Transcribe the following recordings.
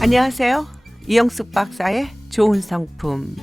안녕하세요. 이영숙 박사의 좋은 성품.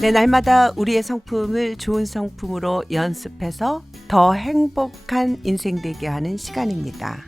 네, 날마다 우리의 성품을 좋은 성품으로 연습해서 더 행복한 인생 되게 하는 시간입니다.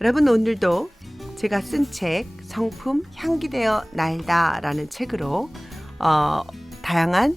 여러분, 오늘도 제가 쓴 책, 성품 향기되어 날다라는 책으로 어, 다양한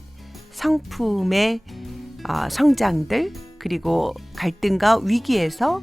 성품의 어, 성장들, 그리고 갈등과 위기에서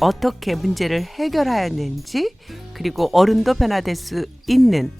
어떻게 문제를 해결하였는지 그리고 어른도 변화될 수 있는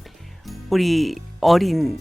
우리 어린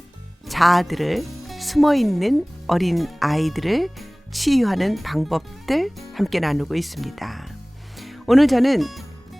자아들을 숨어 있는 어린 아이들을 치유하는 방법들 함께 나누고 있습니다. 오늘 저는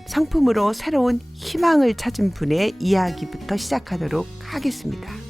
상품으로 새로운 희망을 찾은 분의 이야기부터 시작하도록 하겠습니다.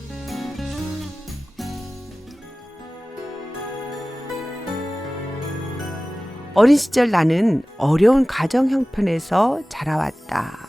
어린 시절 나는 어려운 가정 형편에서 자라왔다.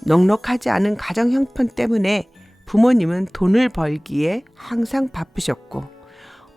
넉넉하지 않은 가정 형편 때문에 부모님은 돈을 벌기에 항상 바쁘셨고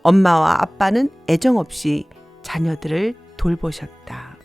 엄마와 아빠는 애정 없이 자녀들을 돌보셨다.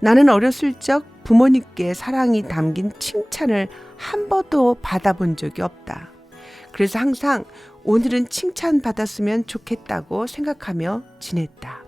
나는 어렸을 적 부모님께 사랑이 담긴 칭찬을 한 번도 받아본 적이 없다. 그래서 항상 오늘은 칭찬 받았으면 좋겠다고 생각하며 지냈다.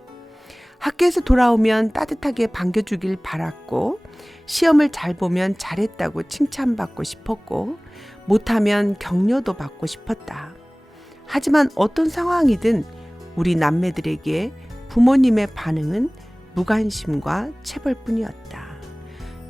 학교에서 돌아오면 따뜻하게 반겨주길 바랐고, 시험을 잘 보면 잘했다고 칭찬받고 싶었고, 못하면 격려도 받고 싶었다. 하지만 어떤 상황이든 우리 남매들에게 부모님의 반응은 무관심과 체벌뿐이었다.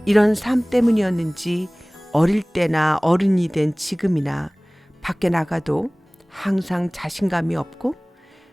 이런 삶 때문이었는지 어릴 때나 어른이 된 지금이나 밖에 나가도 항상 자신감이 없고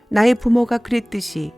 나의 부모가 그랬듯이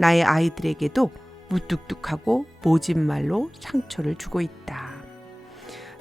나의 아이들에게도 무뚝뚝하고 모진 말로 상처를 주고 있다.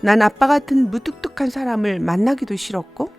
난 아빠 같은 무뚝뚝한 사람을 만나기도 싫었고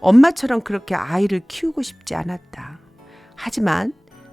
엄마처럼 그렇게 아이를 키우고 싶지 않았다. 하지만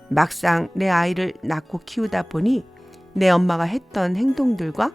막상 내 아이를 낳고 키우다 보니 내 엄마가 했던 행동들과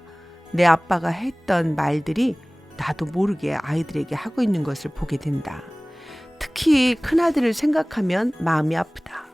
내 아빠가 했던 말들이 나도 모르게 아이들에게 하고 있는 것을 보게 된다. 특히 큰아들을 생각하면 마음이 아프다.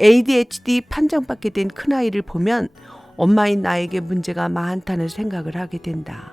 ADHD 판정받게 된 큰아이를 보면 엄마인 나에게 문제가 많다는 생각을 하게 된다.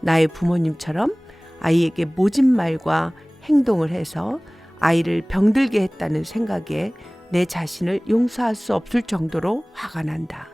나의 부모님처럼 아이에게 모진 말과 행동을 해서 아이를 병들게 했다는 생각에 내 자신을 용서할 수 없을 정도로 화가 난다.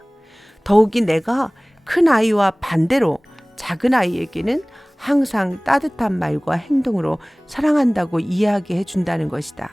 더욱이 내가 큰 아이와 반대로 작은 아이에게는 항상 따뜻한 말과 행동으로 사랑한다고 이야기해 준다는 것이다.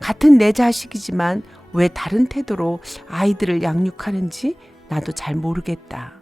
같은 내 자식이지만 왜 다른 태도로 아이들을 양육하는지 나도 잘 모르겠다.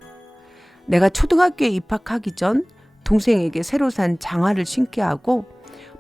내가 초등학교에 입학하기 전 동생에게 새로 산 장화를 신게 하고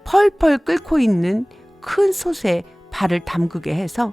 펄펄 끓고 있는 큰 솥에 발을 담그게 해서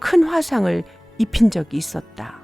큰 화상을 입힌 적이 있었다.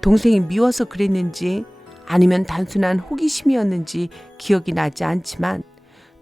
동생이 미워서 그랬는지 아니면 단순한 호기심이었는지 기억이 나지 않지만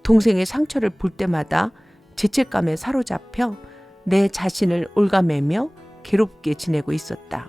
동생의 상처를 볼 때마다 죄책감에 사로잡혀 내 자신을 올가매며 괴롭게 지내고 있었다.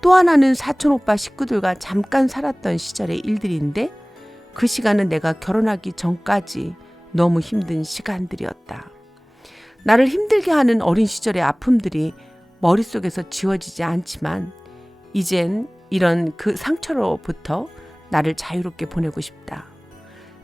또 하나는 사촌 오빠 식구들과 잠깐 살았던 시절의 일들인데 그 시간은 내가 결혼하기 전까지 너무 힘든 시간들이었다. 나를 힘들게 하는 어린 시절의 아픔들이 머릿속에서 지워지지 않지만 이젠 이런 그 상처로부터 나를 자유롭게 보내고 싶다.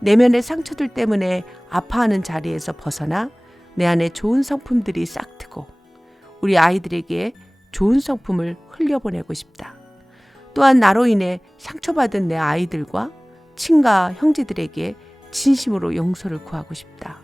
내면의 상처들 때문에 아파하는 자리에서 벗어나 내 안에 좋은 성품들이 싹트고 우리 아이들에게 좋은 성품을 흘려보내고 싶다. 또한 나로 인해 상처받은 내 아이들과 친가 형제들에게 진심으로 용서를 구하고 싶다.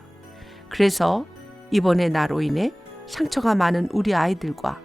그래서 이번에 나로 인해 상처가 많은 우리 아이들과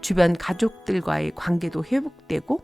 주변 가족들과의 관계도 회복되고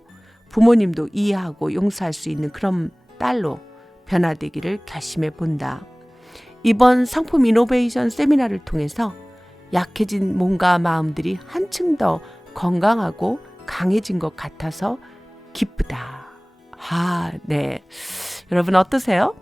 부모님도 이해하고 용서할 수 있는 그런 딸로 변화되기를 결심해 본다. 이번 상품 이노베이션 세미나를 통해서 약해진 몸과 마음들이 한층 더 건강하고 강해진 것 같아서 기쁘다. 아, 네. 여러분 어떠세요?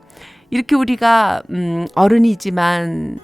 이렇게 우리가 음, 어른이지만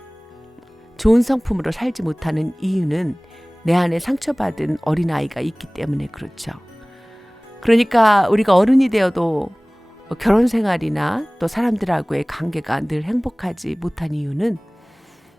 좋은 성품으로 살지 못하는 이유는 내 안에 상처받은 어린아이가 있기 때문에 그렇죠. 그러니까 우리가 어른이 되어도 뭐 결혼 생활이나 또 사람들하고의 관계가 늘 행복하지 못한 이유는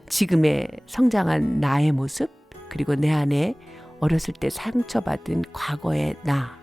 지금의 성장한 나의 모습 그리고 내 안에 어렸을 때 상처받은 과거의 나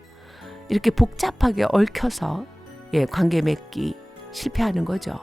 이렇게 복잡하게 얽혀서 예, 관계 맺기 실패하는 거죠.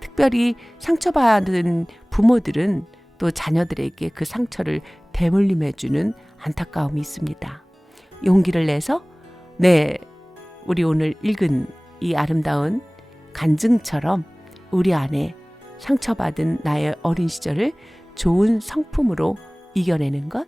특별히 상처받은 부모들은 또 자녀들에게 그 상처를 대물림해주는 안타까움이 있습니다. 용기를 내서 네, 우리 오늘 읽은 이 아름다운 간증처럼 우리 안에 상처받은 나의 어린 시절을 좋은 성품으로 이겨내는 것,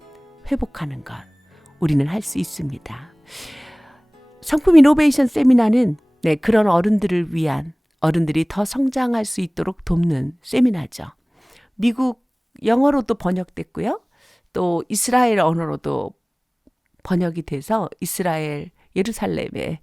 회복하는 것, 우리는 할 수 있습니다. 성품 이노베이션 세미나는 네, 그런 어른들을 위한 어른들이 더 성장할 수 있도록 돕는 세미나죠. 미국 영어로도 번역됐고요. 또 이스라엘 언어로도 번역이 돼서 이스라엘 예루살렘의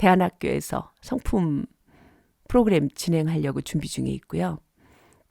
대안학교에서 성품 프로그램 진행하려고 준비 중에 있고요.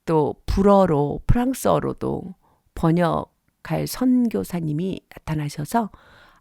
또 불어로 프랑스어로도 번역할 선교사님이 나타나셔서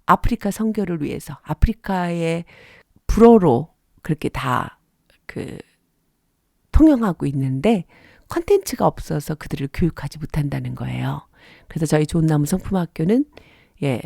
아프리카 선교를 위해서 아프리카의 불어로 그렇게 다 그 통용하고 있는데 컨텐츠가 없어서 그들을 교육하지 못한다는 거예요. 그래서 저희 좋은나무 성품학교는 예,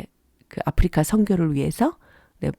그 아프리카 선교를 위해서 네,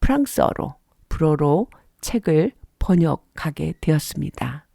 프랑스어로 불어로 책을 번역하게 되었습니다.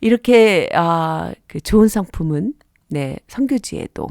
이렇게 아, 그 좋은 성품은 네, 선교지에도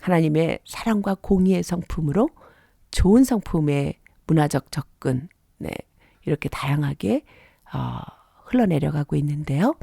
하나님의 사랑과 공의의 성품으로 좋은 성품의 문화적 접근 네, 이렇게 다양하게 어, 흘러내려가고 있는데요.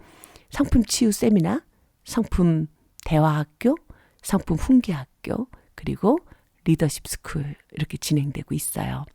성품 치유 세미나, 성품 대화학교, 성품 훈계학교, 그리고 리더십 스쿨 이렇게 진행되고 있어요.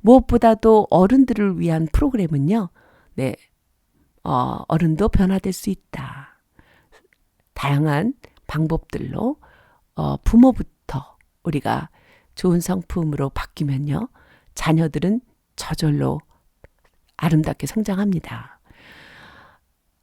무엇보다도 어른들을 위한 프로그램은요. 네. 어, 어른도 변화될 수 있다. 다양한 방법들로 어, 부모부터 우리가 좋은 성품으로 바뀌면요. 자녀들은 저절로 아름답게 성장합니다.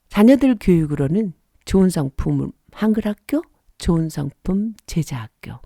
자녀들 교육으로는 좋은 성품 한글 학교, 좋은 성품 제자 학교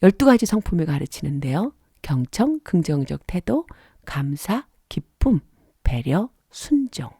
12가지 성품을 가르치는데요. 경청, 긍정적 태도, 감사, 기쁨, 배려, 순종.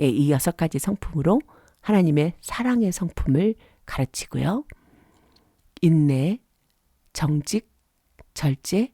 예, 이 여섯 가지 성품으로 하나님의 사랑의 성품을 가르치고요. 인내, 정직, 절제,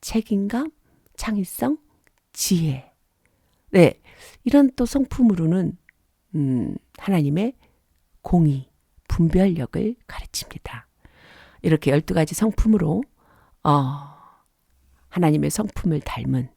책임감, 창의성, 지혜. 네, 이런 또 성품으로는 음, 하나님의 공의, 분별력을 가르칩니다. 이렇게 12가지 성품으로 어, 하나님의 성품을 닮은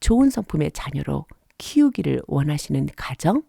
좋은 성품의 자녀로 키우기를 원하시는 가정,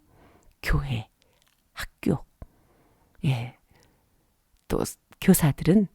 교회, 학교, 예. 또 교사들은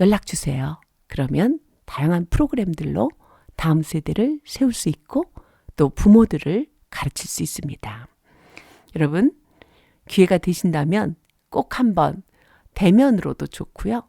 연락 주세요. 그러면 다양한 프로그램들로 다음 세대를 세울 수 있고 또 부모들을 가르칠 수 있습니다. 여러분, 기회가 되신다면 꼭 한번 대면으로도 좋고요.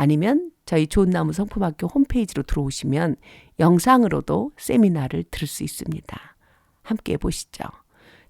아니면 저희 좋은나무 성품학교 홈페이지로 들어오시면 영상으로도 세미나를 들을 수 있습니다. 함께 보시죠.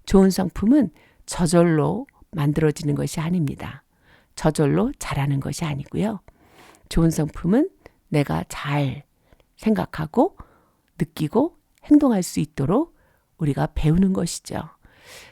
좋은 성품은 저절로 만들어지는 것이 아닙니다. 저절로 자라는 것이 아니고요. 좋은 성품은 내가 잘 생각하고 느끼고 행동할 수 있도록 우리가 배우는 것이죠.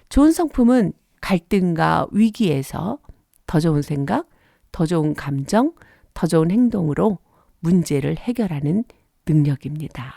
좋은 성품은 갈등과 위기에서 더 좋은 생각, 더 좋은 감정, 더 좋은 행동으로 문제를 해결하는 능력입니다.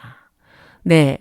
네.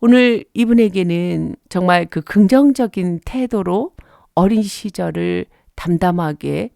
오늘 이분에게는 정말 그 긍정적인 태도로 어린 시절을 담담하게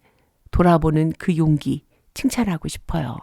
돌아보는 그 용기 칭찬하고 싶어요.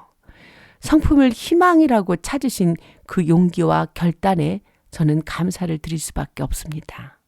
성품을 희망이라고 찾으신 그 용기와 결단에 저는 감사를 드릴 수밖에 없습니다.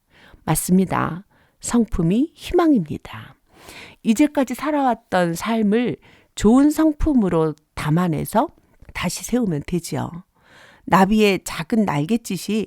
맞습니다. 성품이 희망입니다. 이제까지 살아왔던 삶을 좋은 성품으로 담아내서 다시 세우면 되지요. 나비의 작은 날갯짓이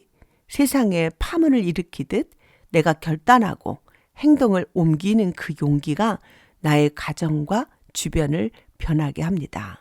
세상에 파문을 일으키듯 내가 결단하고 행동을 옮기는 그 용기가 나의 가정과 주변을 변하게 합니다.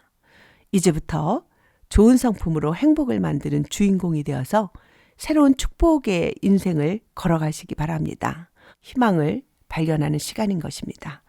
이제부터 좋은 성품으로 행복을 만드는 주인공이 되어서 새로운 축복의 인생을 걸어가시기 바랍니다. 희망을 발견하는 시간인 것입니다.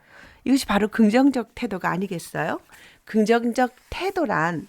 이것이 바로 긍정적 태도가 아니겠어요? 긍정적 태도란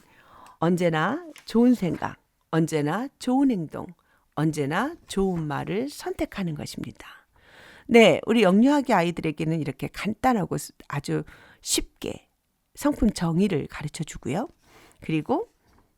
언제나 좋은 생각, 언제나 좋은 행동, 언제나 좋은 말을 선택하는 것입니다. 네, 우리 영유아기 아이들에게는 이렇게 간단하고 아주 쉽게 성품 정의를 가르쳐 주고요. 그리고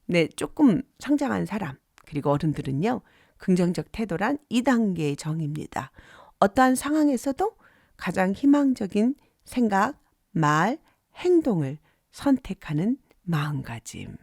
네, 조금 성장한 사람, 그리고 어른들은요. 긍정적 태도란 2단계의 정의입니다. 어떠한 상황에서도 가장 희망적인 생각, 말, 행동을 선택하는 마음가짐.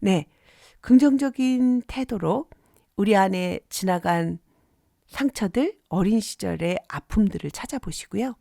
네. 긍정적인 태도로 우리 안에 지나간 상처들, 어린 시절의 아픔들을 찾아보시고요.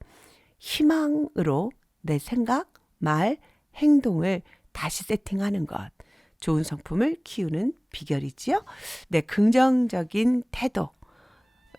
희망으로 내 생각, 말, 행동을 다시 세팅하는 것. 좋은 성품을 키우는 비결이지요. 네, 긍정적인 태도.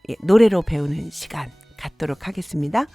예, 노래로 배우는 시간 갖도록 하겠습니다.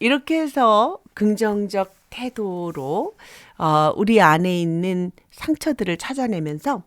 이렇게 해서 긍정적 태도로 어, 우리 안에 있는 상처들을 찾아내면서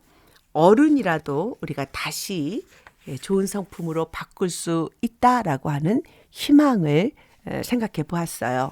어른이라도 우리가 다시 예, 좋은 성품으로 바꿀 수 있다라고 하는 희망을 에, 생각해 보았어요.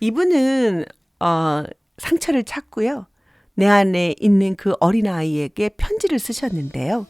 이분은 어, 상처를 찾고요. 내 안에 있는 그 어린아이에게 편지를 쓰셨는데요.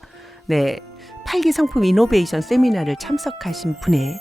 네. 팔기 성품 이노베이션 세미나를 참석하신 분의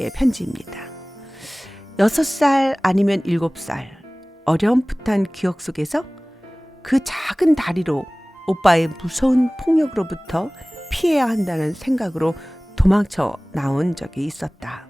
예, 편지입니다. 여섯 살 아니면 일곱 살 어렴풋한 기억 속에서 그 작은 다리로 오빠의 무서운 폭력으로부터 피해야 한다는 생각으로 도망쳐 나온 적이 있었다.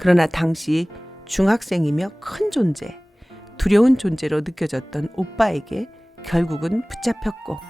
그러나 당시 중학생이며 큰 존재, 두려운 존재로 느껴졌던 오빠에게 결국은 붙잡혔고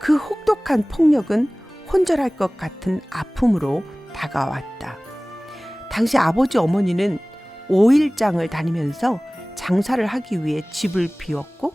그 혹독한 폭력은 혼절할 것 같은 아픔으로 다가왔다. 당시 아버지 어머니는 5일장을 다니면서 장사를 하기 위해 집을 비웠고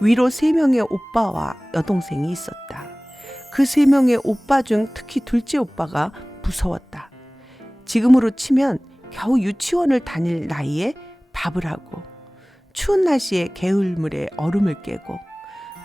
위로 세 명의 오빠와 여동생이 있었다. 그 세 명의 오빠 중 특히 둘째 오빠가 무서웠다. 지금으로 치면 겨우 유치원을 다닐 나이에 밥을 하고 추운 날씨에 개울물에 얼음을 깨고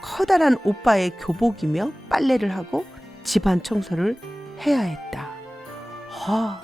커다란 오빠의 교복이며 빨래를 하고 집안 청소를 해야 했다. 아,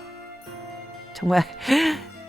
정말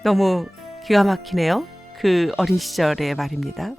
너무 기가 막히네요. 그 어린 시절의 말입니다.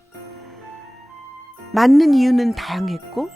맞는 이유는 다양했고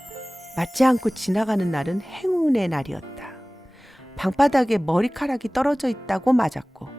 맞지 않고 지나가는 날은 행운의 날이었다. 방바닥에 머리카락이 떨어져 있다고 맞았고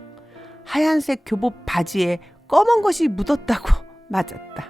하얀색 교복 바지에 검은 것이 묻었다고 맞았다.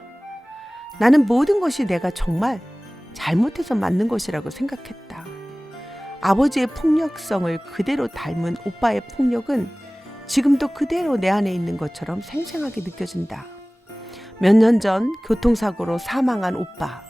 나는 모든 것이 내가 정말 잘못해서 맞는 것이라고 생각했다. 아버지의 폭력성을 그대로 닮은 오빠의 폭력은 지금도 그대로 내 안에 있는 것처럼 생생하게 느껴진다. 몇 년 전 교통사고로 사망한 오빠.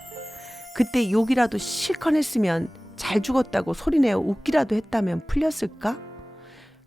그때 욕이라도 실컷 했으면 잘 죽었다고 소리내어 웃기라도 했다면 풀렸을까?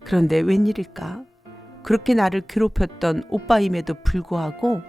그런데 웬일일까? 그렇게 나를 괴롭혔던 오빠임에도 불구하고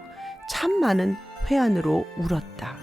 참 많은 회한으로 울었다.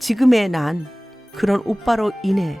지금의 난 그런 오빠로 인해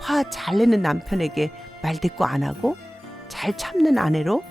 화 잘 내는 남편에게 말대꾸 안 하고 잘 참는 아내로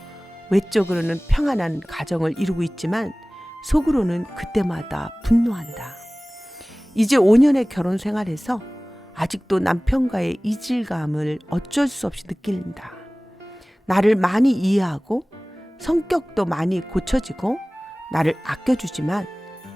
외적으로는 평안한 가정을 이루고 있지만 속으로는 그때마다 분노한다. 이제 5년의 결혼 생활에서 아직도 남편과의 이질감을 어쩔 수 없이 느낀다. 나를 많이 이해하고 성격도 많이 고쳐지고 나를 아껴주지만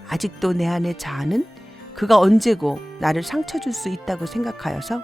아직도 내 안의 자아는 그가 언제고 나를 상처 줄 수 있다고 생각하여서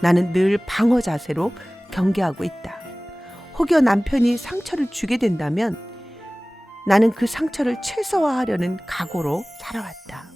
나는 늘 방어 자세로 경계하고 있다. 혹여 남편이 상처를 주게 된다면 나는 그 상처를 최소화하려는 각오로 살아왔다.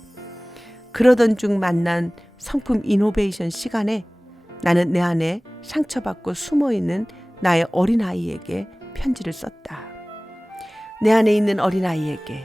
그러던 중 만난 성품 이노베이션 시간에 나는 내 안에 상처받고 숨어 있는 나의 어린아이에게 편지를 썼다. 내 안에 있는 어린아이에게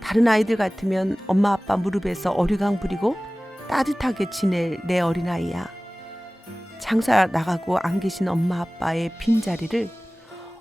다른 아이들 같으면 엄마 아빠 무릎에서 어리광 부리고 따뜻하게 지낼 내 어린아이야. 장사 나가고 안 계신 엄마 아빠의 빈자리를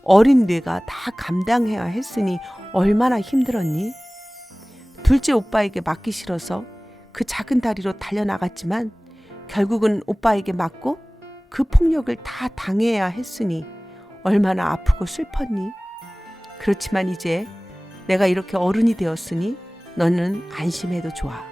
어린 뇌가 다 감당해야 했으니 얼마나 힘들었니? 둘째 오빠에게 맡기 싫어서 그 작은 다리로 달려나갔지만 결국은 오빠에게 맞고 그 폭력을 다 당해야 했으니 얼마나 아프고 슬펐니? 그렇지만 이제 내가 이렇게 어른이 되었으니 너는 안심해도 좋아.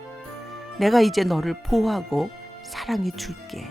내가 이제 너를 보호하고 사랑해 줄게.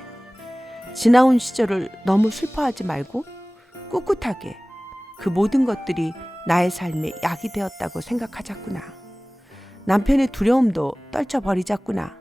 지나온 시절을 너무 슬퍼하지 말고 꿋꿋하게 그 모든 것들이 나의 삶에 약이 되었다고 생각하자꾸나. 남편의 두려움도 떨쳐버리자꾸나.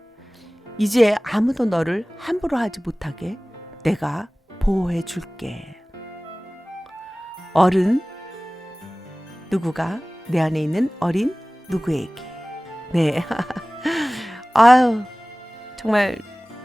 이제 아무도 너를 함부로 하지 못하게 내가 보호해 줄게. 어른 누구가 내 안에 있는 어린 누구에게. 네. 아유, 정말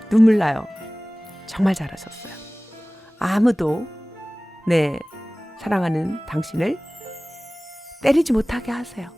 눈물 나요. 정말 잘하셨어요. 아무도 네, 사랑하는 당신을 때리지 못하게 하세요.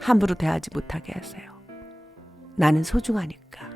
함부로 대하지 못하게 하세요. 나는 소중하니까.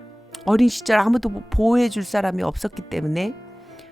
어린 시절 아무도 보호해 줄 사람이 없었기 때문에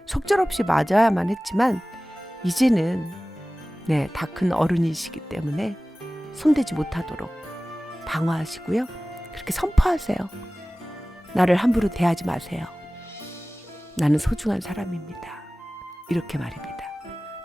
속절없이 맞아야만 했지만 이제는 네, 다 큰 어른이시기 때문에 손대지 못하도록 방어하시고요. 그렇게 선포하세요. 나를 함부로 대하지 마세요. 나는 소중한 사람입니다. 이렇게 말입니다.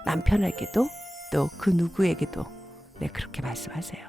남편에게도 또 그 누구에게도 네, 그렇게 말씀하세요.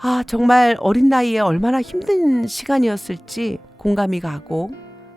아, 정말 어린 나이에 얼마나 힘든 시간이었을지 공감이 가고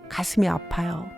가슴이 아파요.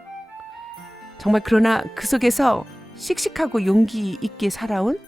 정말 그러나 그 속에서 씩씩하고 용기 있게 살아온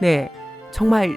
네, 정말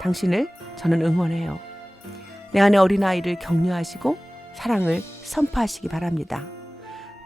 당신을 저는 응원해요. 내 안에 어린아이를 격려하시고 사랑을 선포하시기 바랍니다.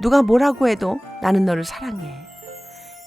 누가 뭐라고 해도 나는 너를 사랑해.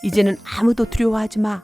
이제는 아무도 두려워하지 마.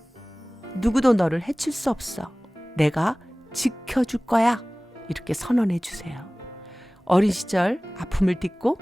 누구도 너를 해칠 수 없어. 내가 지켜줄 거야. 이렇게 선언해 주세요. 어린 시절 아픔을 딛고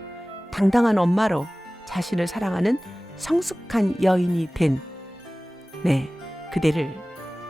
당당한 엄마로 자신을 사랑하는 성숙한 여인이 된, 네, 그대를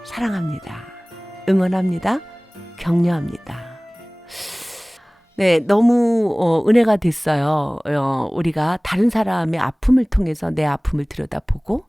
사랑합니다. 응원합니다. 격려합니다. 네, 너무 어, 은혜가 됐어요. 어, 우리가 다른 사람의 아픔을 통해서 내 아픔을 들여다보고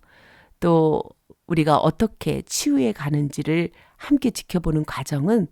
또 우리가 어떻게 치유해 가는지를 함께 지켜보는 과정은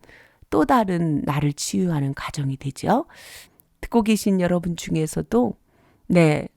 또 다른 나를 치유하는 과정이 되죠. 듣고 계신 여러분 중에서도 네,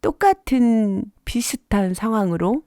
똑같은 비슷한 상황으로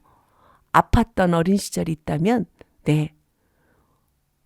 아팠던 어린 시절이 있다면 네,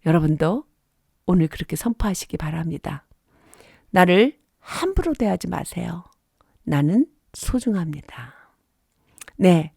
여러분도 오늘 그렇게 선포하시기 바랍니다. 나를 함부로 대하지 마세요. 나는 소중합니다. 네.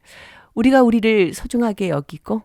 우리가 우리를 소중하게 여기고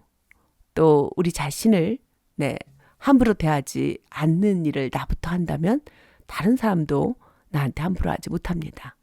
또 우리 자신을 네, 함부로 대하지 않는 일을 나부터 한다면 다른 사람도 나한테 함부로 하지 못합니다.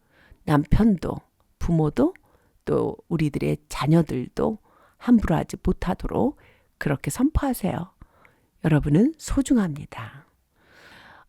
남편도 부모도 또 우리들의 자녀들도 함부로 하지 못하도록 그렇게 선포하세요. 여러분은 소중합니다.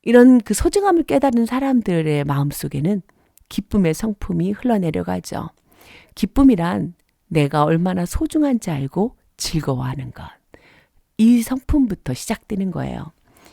이런 그 소중함을 깨달은 사람들의 마음속에는 기쁨의 성품이 흘러내려가죠. 기쁨이란 내가 얼마나 소중한지 알고 즐거워하는 것. 이 성품부터 시작되는 거예요.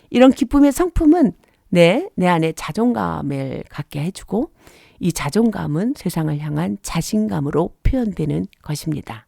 이런 기쁨의 성품은 내, 내 안에 자존감을 갖게 해주고 이 자존감은 세상을 향한 자신감으로 표현되는 것입니다.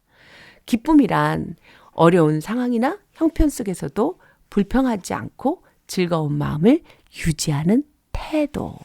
기쁨이란 어려운 상황이나 형편 속에서도 불평하지 않고 즐거운 마음을 유지하는 태도.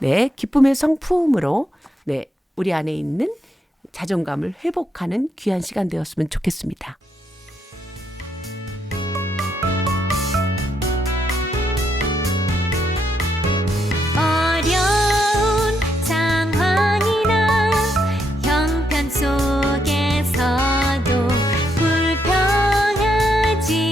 네, 기쁨의 성품으로 네, 우리 안에 있는 자존감을 회복하는 귀한 시간 되었으면 좋겠습니다.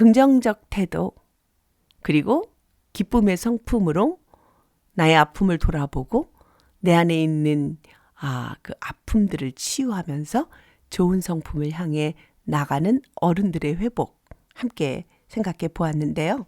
긍정적 태도 그리고 기쁨의 성품으로 나의 아픔을 돌아보고 내 안에 있는 아, 그 아픔들을 치유하면서 좋은 성품을 향해 나가는 어른들의 회복 함께 생각해 보았는데요.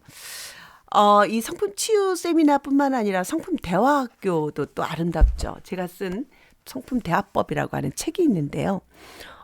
어, 이 성품 치유 세미나뿐만 아니라 성품 대화학교도 또 아름답죠. 제가 쓴 성품 대화법이라고 하는 책이 있는데요.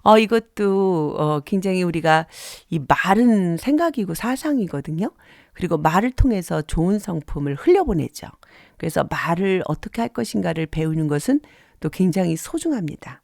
어, 이것도 어, 굉장히 우리가 이 말은 생각이고 사상이거든요. 그리고 말을 통해서 좋은 성품을 흘려보내죠. 그래서 말을 어떻게 할 것인가를 배우는 것은 또 굉장히 소중합니다.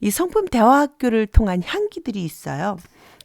이 성품 대화학교를 통한 향기들이 있어요.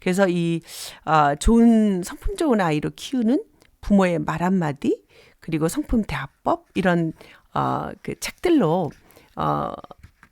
그래서 이 아, 좋은 성품 좋은 아이로 키우는 부모의 말 한마디 그리고 성품 대화법 이런 어, 그 책들로 어,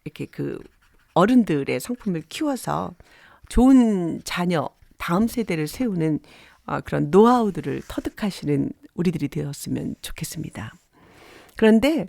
이렇게 그 어른들의 성품을 키워서 좋은 자녀 다음 세대를 세우는 어, 그런 노하우들을 터득하시는 우리들이 되었으면 좋겠습니다. 그런데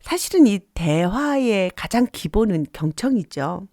사실은 이 대화의 가장 기본은 경청이죠.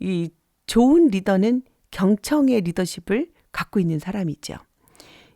이 좋은 리더는 경청의 리더십을 갖고 있는 사람이죠.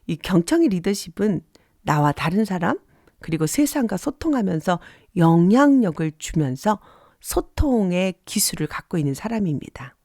이 경청의 리더십은 나와 다른 사람 그리고 세상과 소통하면서 영향력을 주면서 소통의 기술을 갖고 있는 사람입니다.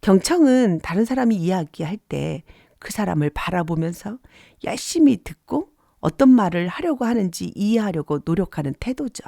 경청은 다른 사람이 이야기할 때 그 사람을 바라보면서 열심히 듣고 어떤 말을 하려고 하는지 이해하려고 노력하는 태도죠.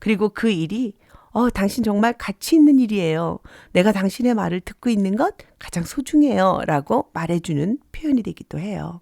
그리고 그 일이 어, 당신 정말 가치 있는 일이에요. 내가 당신의 말을 듣고 있는 것 가장 소중해요. 라고 말해주는 표현이 되기도 해요.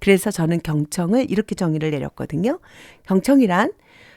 그래서 저는 경청을 이렇게 정의를 내렸거든요. 경청이란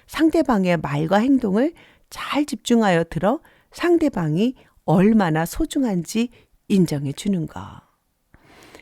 상대방의 말과 행동을 잘 집중하여 들어 상대방이 얼마나 소중한지 인정해 주는 거.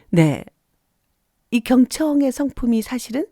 네. 이 경청의 성품이 사실은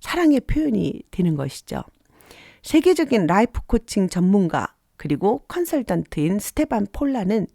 사랑의 표현이 되는 것이죠. 세계적인 라이프 코칭 전문가 그리고 컨설턴트인 스테반 폴라는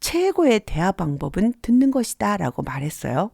최고의 대화 방법은 듣는 것이다 라고 말했어요.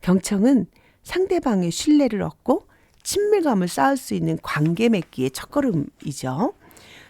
경청은 상대방의 신뢰를 얻고 친밀감을 쌓을 수 있는 관계 맺기의 첫걸음이죠.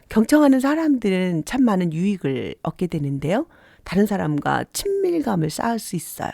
경청하는 사람들은 참 많은 유익을 얻게 되는데요. 다른 사람과 친밀감을 쌓을 수 있어요.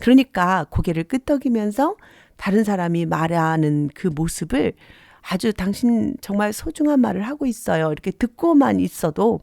그러니까 고개를 끄덕이면서 다른 사람이 말하는 그 모습을 아주 당신 정말 소중한 말을 하고 있어요. 이렇게 듣고만 있어도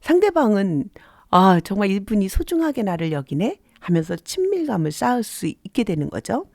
상대방은 아, 정말 이분이 소중하게 나를 여기네 하면서 친밀감을 쌓을 수 있게 되는 거죠.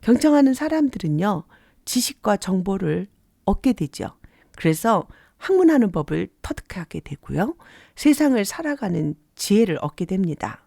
경청하는 사람들은요, 지식과 정보를 얻게 되죠. 그래서 학문하는 법을 터득하게 되고요. 세상을 살아가는 지혜를 얻게 됩니다.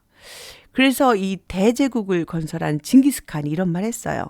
그래서 이 대제국을 건설한 징기스칸이 이런 말 했어요.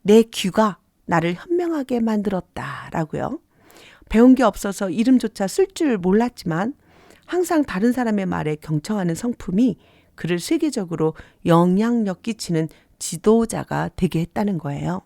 내 귀가 나를 현명하게 만들었다. 라고요. 배운 게 없어서 이름조차 쓸 줄 몰랐지만 항상 다른 사람의 말에 경청하는 성품이 그를 세계적으로 영향력 끼치는 지도자가 되게 했다는 거예요.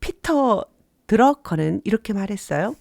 피터 드러커는 이렇게 말했어요.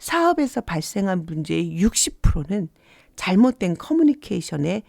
사업에서 발생한 문제의 60%는 잘못된 커뮤니케이션에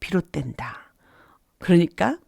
비롯된다. 그러니까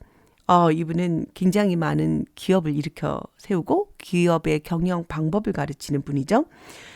어, 이분은 굉장히 많은 기업을 일으켜 세우고 기업의 경영 방법을 가르치는 분이죠.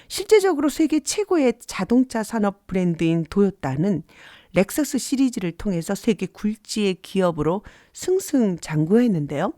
실제적으로 세계 최고의 자동차 산업 브랜드인 도요타는 렉서스 시리즈를 통해서 세계 굴지의 기업으로 승승장구했는데요.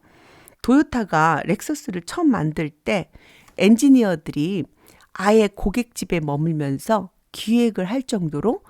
도요타가 렉서스를 처음 만들 때 엔지니어들이 아예 고객 집에 머물면서 기획을 할 정도로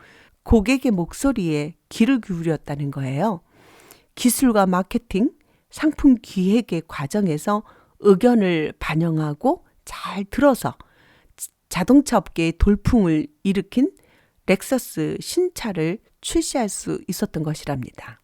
고객의 목소리에 귀를 기울였다는 거예요. 기술과 마케팅, 상품 기획의 과정에서 의견을 반영하고 잘 들어서 자동차 업계의 돌풍을 일으킨 렉서스 신차를 출시할 수 있었던 것이랍니다.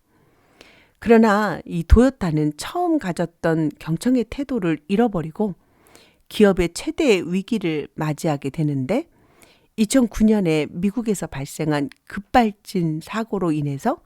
그러나 이 도요타는 처음 가졌던 경청의 태도를 잃어버리고 기업의 최대 위기를 맞이하게 되는데 2009년에 미국에서 발생한 급발진 사고로 인해서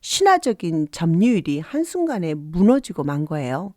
신화적인 점유율이 한순간에 무너지고 만 거예요.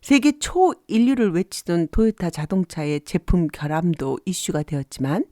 세계 초인류를 외치던 도요타 자동차의 제품 결함도 이슈가 되었지만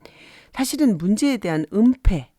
사실은 문제에 대한 은폐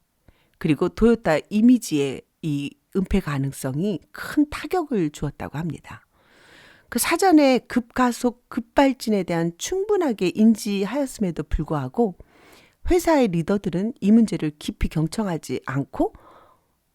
그리고 도요타 이미지의 이 은폐 가능성이 큰 타격을 주었다고 합니다. 그 사전에 급가속 급발진에 대한 충분하게 인지하였음에도 불구하고 회사의 리더들은 이 문제를 깊이 경청하지 않고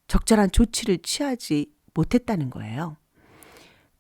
적절한 조치를 취하지 못했다는 거예요.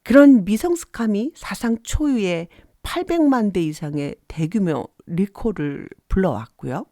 그런 미성숙함이 사상 초유의 800만 대 이상의 대규모 리콜을 불러왔고요.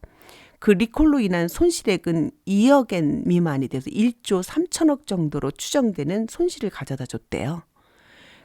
그 리콜로 인한 손실액은 2억엔 미만이 돼서 1조 3천억 정도로 추정되는 손실을 가져다 줬대요.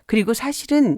그리고 사실은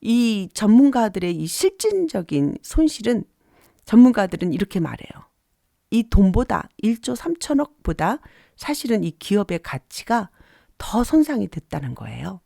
이 전문가들의 이 실질적인 손실은 전문가들은 이렇게 말해요. 이 돈보다 1조 3천억보다 사실은 이 기업의 가치가 더 손상이 됐다는 거예요.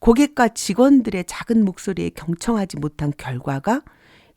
고객과 직원들의 작은 목소리에 경청하지 못한 결과가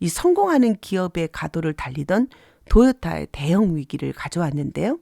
이 성공하는 기업의 가도를 달리던 도요타의 대형 위기를 가져왔는데요.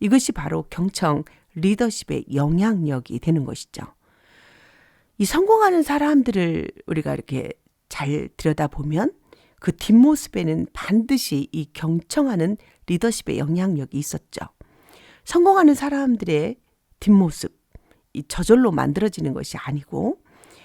이것이 바로 경청 리더십의 영향력이 되는 것이죠. 이 성공하는 사람들을 우리가 이렇게 잘 들여다보면 그 뒷모습에는 반드시 이 경청하는 리더십의 영향력이 있었죠. 성공하는 사람들의 뒷모습, 이 저절로 만들어지는 것이 아니고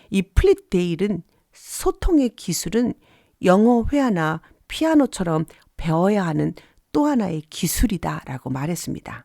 이 플릿 데일은 소통의 기술은 영어 회화나 피아노처럼 배워야 하는 또 하나의 기술이다라고 말했습니다.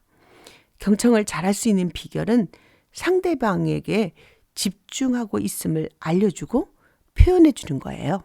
경청을 잘할 수 있는 비결은 상대방에게 집중하고 있음을 알려주고 표현해 주는 거예요.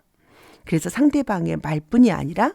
그래서 상대방의 말뿐이 아니라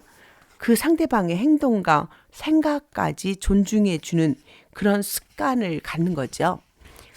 그 상대방의 행동과 생각까지 존중해 주는 그런 습관을 갖는 거죠.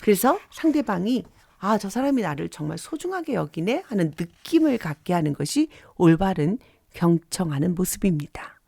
그래서 상대방이 아, 저 사람이 나를 정말 소중하게 여기네 하는 느낌을 갖게 하는 것이 올바른 경청하는 모습입니다.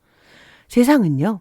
세상은요,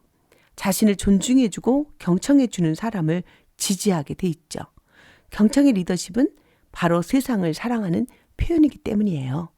자신을 존중해주고 경청해주는 사람을 지지하게 돼 있죠. 경청의 리더십은 바로 세상을 사랑하는 표현이기 때문이에요.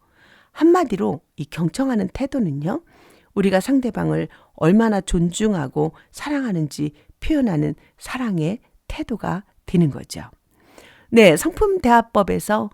한마디로 이 경청하는 태도는요, 우리가 상대방을 얼마나 존중하고 사랑하는지 표현하는 사랑의 태도가 되는 거죠. 네, 성품대화법에서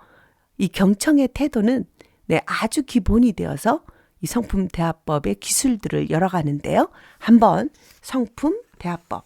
이 경청의 태도는 네, 아주 기본이 되어서 이 성품대화법의 기술들을 열어가는데요. 한번 성품대화법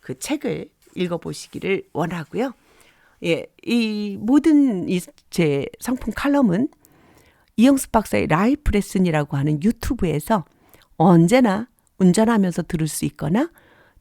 그 책을 읽어보시기를 원하고요. 예, 이 모든 이 제 상품 칼럼은 이영수 박사의 라이프 레슨이라고 하는 유튜브에서 언제나 운전하면서 들을 수 있거나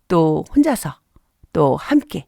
또 혼자서 또 함께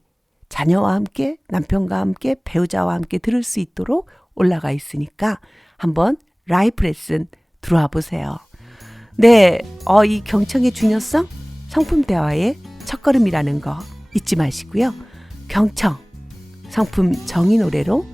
자녀와 함께 남편과 함께 배우자와 함께 들을 수 있도록 올라가 있으니까 한번 라이프 레슨 들어와 보세요. 네, 어, 이 경청의 중요성 성품 대화의 첫걸음이라는 거 잊지 마시고요. 경청 성품 정의 노래로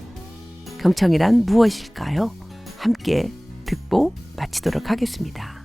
경청이란 무엇일까요? 함께 듣고 마치도록 하겠습니다.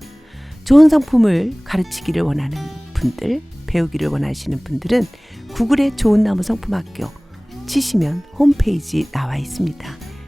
좋은 성품을 가르치기를 원하는 분들, 배우기를 원하시는 분들은 구글에 좋은 나무 성품학교 치시면 홈페이지 나와 있습니다.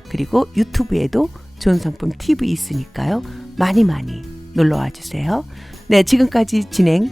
그리고 유튜브에도 좋은 성품 TV 있으니까요. 많이 많이 놀러 와 주세요. 네, 지금까지 진행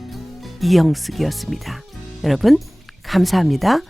이영숙이었습니다. 여러분, 감사합니다.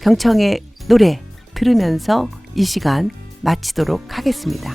경청의 노래 들으면서 이 시간 마치도록 하겠습니다.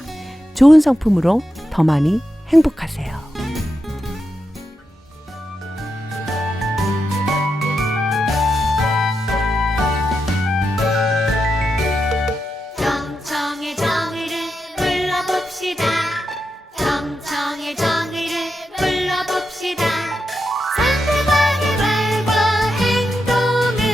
좋은 성품으로 더 많이 행복하세요.